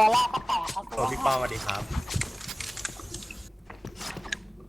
ตัวแรกก็แตกครับโอ้พี่ป้อมสวัสดีครับ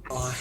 โอ้ย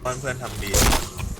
เพื่อนเพื่อนทำดี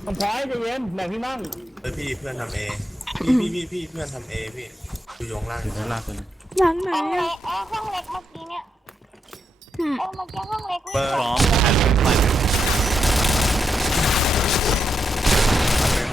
ต้องพลอยใจเย็นแบ่งพี่มั่งเฮ้ยพี่เพื่อนทำเอพี่พี่พี่พี่เพื่อนทำเอพี่ดูโยงล่างอยู่ข้างล่างตัวนึงหลังไหนห้องเล็อะกเออห้องเล็กเมื่อกี้เนี่ยอืมเออเมื่อกี้ห้องเล็กเบอร์ Bomb has been planted.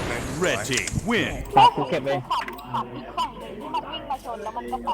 เป็น Red team win. ฝากกูเก็บเองขับ ขับอีกฝั่งหนึ่งที่มันวิ่งมาชนแล้วมันก็ไป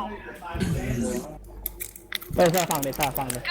เออใช่ฟังเลยใช่ฟังเลย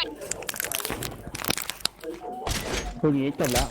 คุยอย่างนี้จบแล้ว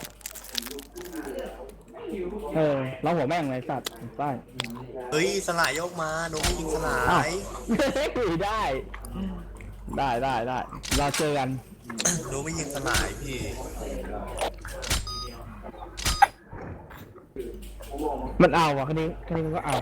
เออเราหัวแม่งเลยสัตว์ใต้เฮ้ยสลายยกมาโดนไม่ยิงสลาอ้าวยได้ ได้ได้ได้เราเจอกันโดนไม่ยิงสลายพี่มันเอาว่ะคันนี้คันนี้มันก็เอา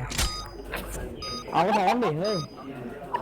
เอาก็ท้องดิเฮ้ย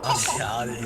เอาดิเอาดิ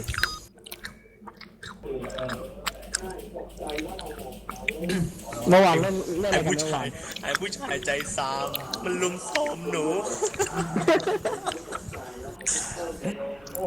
เมื่อวานเล่นเล่นอะไรไอ้กันผู้เมื่อายชาวนไอ้ผู้ชายใจซามมันลุมโทรมหนู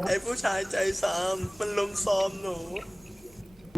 ไอ้ผู้ชายใจซามมันลุมซ้อมหนู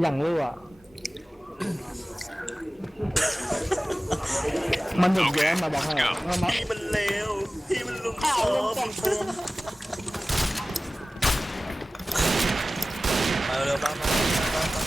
อย่างรั่วมันหยุดแย้มมาบอกให้มามาพี่มันเลวพี่มันลุมอ้าวซ้อลืม เก็บปืนมาเร็วบ้ามาบ้างบ้าง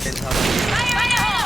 เป็นครับ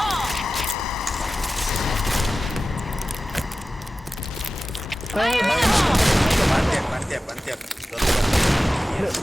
เฮ้ยมันเจ็บมันเจ็บมันเจ็บรถ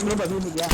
มีแบบนี้มีเยอะ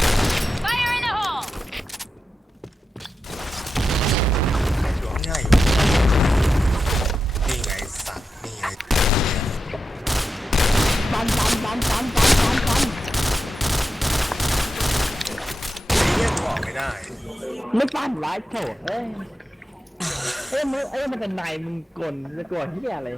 หลวงใหญ่นี่ไงสัตว์นี่ไง ปันปันปันปันปันปันปัน เรียกบอกไม่ได้ ไม่ปั้นร้ายโถเอ้ยเอ้ยมึงเอ้ยมันเป็นนายมึงกลจะกลัวที่อะไร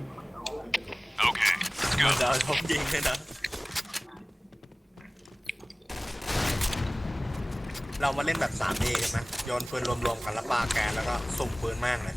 Okay, let's มัน go. จะเอาทบยิงเลยนะ เรามาเล่นแบบ 3D กันไหมโยนปืนรวมๆกันแล้วปาแกนแล้วก็สุ่มปืนแม่งเลย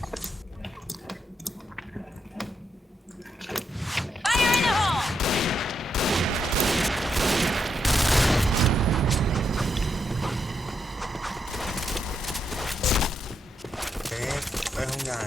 เอ๊ะไปห้องใหญ่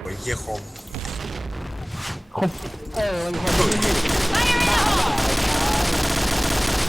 โอ้ยเฮียคม คมเออมันคมที่นี่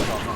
บอกมา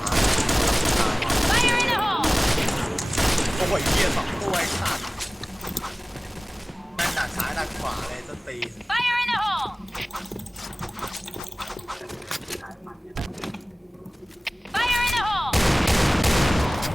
โอ้ยเฮียสองตัวไอ้สัตว์แม่งดักซ้ายดักขวาเลยต้นตีน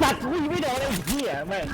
สัตว์กูยิงไม่โดนไอ้เหี้ยแม่ง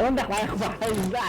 เออมันดักไว้เข้าไปให้ยิงได้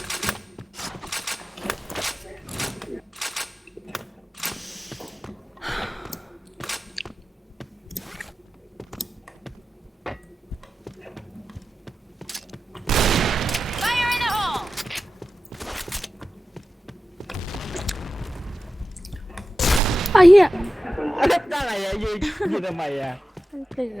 เหรอะอย่าเอ้ยอย่างไรบนบนอยู่บนบนบ้านตัวนึงไอ้เหี้ยได้อะไรอะยืนยืนทำไมอะมันเสืออ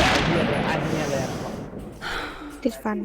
ย่าเหี้ยเลยอันเหี้ยเลยอะติดฟัน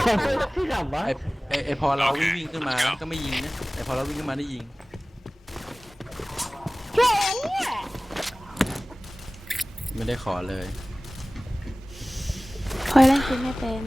เขาไม่ที่ขำวะไอไอไอพอเราวิ่งวิ่งขึ้นมาก็ไม่ยิงนะไอพอเราวิ่งขึ้นมาได้ยิงเจ๋งเนี่ยไม่ได้ขอเลย พลอยเล่นคิดไม่เป็น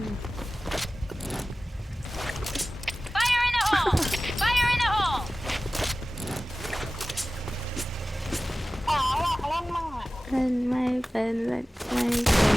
อ๋ออยากเล่นมั่งอะเล่นไม่เป็นเล่นไม่เป็น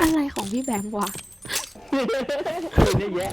อะไรของพี่แบงค์วะเยอะแยะ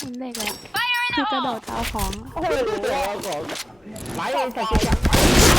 มันเด็กแล้วคือกระโดดเตาของอะโอ้โหของไหลใส่กระจับไป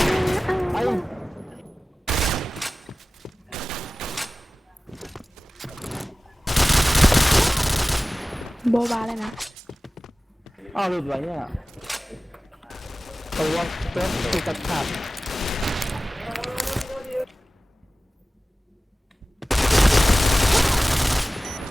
บบาเลยนะอ้าวหลุดไว้เนี่ยตัวตัวถูกตัดขาด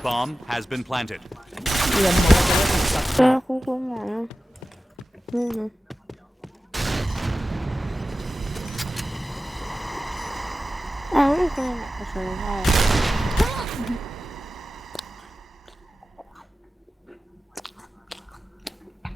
Bomb has been planted. เรียนมาว่าจะได้ถูกตัดเจขาอดคู่คู่หมอนี่นะเอ้าอีกคนอะโอเคได้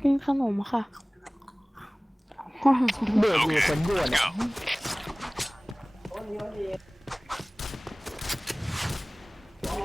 กินขนมค่ะเบื่ออยู่คนบวช Let's อะ go.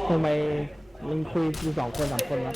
ทำไมมันคุยอยู่สองคนสามคนวะ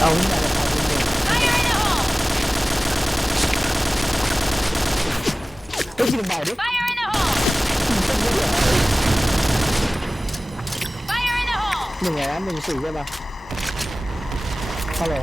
เอาขึ้นมาเลยครับเฮ้ยกินเบาดิ หนึ่งไงนะหนึ่งสี่ใช่ปะฮัลโหล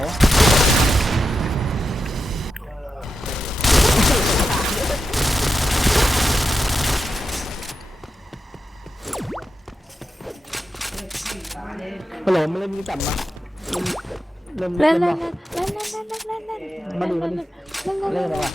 ฮัลโหลมาเล่นมินิจับมาเล่นเล่เล่นนเล่เล่นนเล่นเล่นเล่นเล่นเล่นเล่นมาดิมาดิเล่นเล่นเล่เล่นนอะไรวะ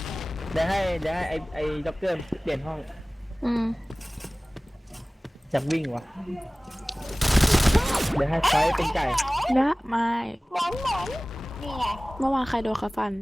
เดี๋ยวให้เดี๋ยวให้ไอไอจ็อกเกอร์เปลี่ยนห้อง อืมจากวิ่งวะ เดี๋ยวให้ไฟเป็นไก่ยะไม่หมอนหมอนนี่ไงเมื่อวานใครโดนเขาฟัน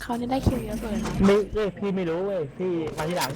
เขานี่ได้คิวเยอะเกินนะไม่เอ้ยพี่ไม่รู้เว้ยพี่มาทีหลัง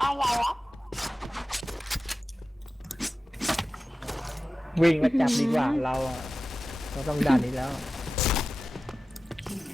อะไรวะวิ่งมาจับดีกว่าเราอะเราต้องด่านนี้แล้ว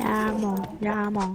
ยามองยามอง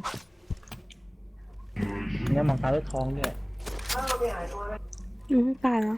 เนี่ยมองตาด้วยท้องด้วยอืมตายแล้ว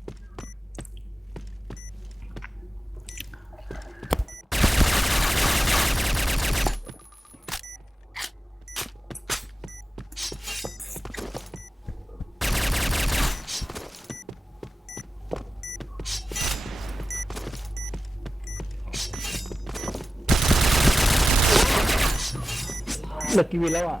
เหลือกี่วินแล้วอะ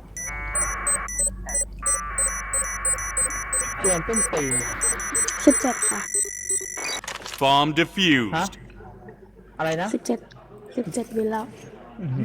เตือนต้นตีนสิบเจ็ดค่ะ Bomb ฮะ defused. อะไรนะสิบเจ็ดสิบเจ็ดวินแล้ว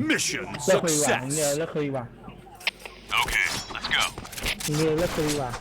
Mission เลิกคุยว่ะเนี่ย success. เลิกคุยว่ะ Okay, let's go. เนี่ยเลิกคุยว่ะ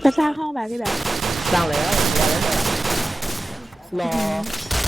ไปสร้างห้องแบบพี่แบบสร้างแล้วรอแล้วเนี่ยรอ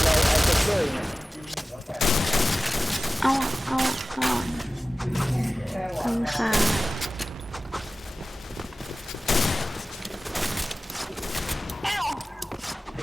รอไอ้เจ็กเกอร์เนี่ยเอาอะเอาอะเอาอะ ทำค่ะ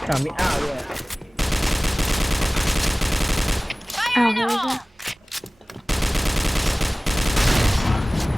ถามมีอ้าวด้วยเอาเลยจ้ะ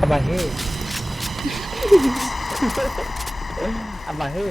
อาบาเฮ่อาบาเฮ่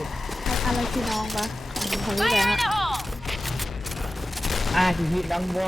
อะไรคือน้องปะของของพี่แบบอะอาทีฮิตดังบัว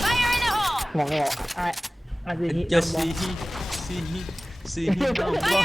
หมอง บอกอาอาทีฮิตจะดังบัวซีซีซีน้องว่า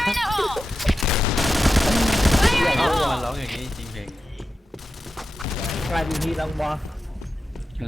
เอามันร้องอย่างนี้จริงเพลงอาทีฮิตดังบัว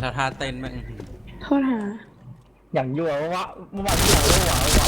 แล้วท่าเต้นแม่งโทษหาอย่างยั่วว่าเมื่อวานที่เราเล่าว่าว่า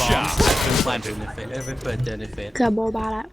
Bomb has been planted. ในเฟซเอ้ยไปเปิดเจอในเฟซเกือบโบบาละ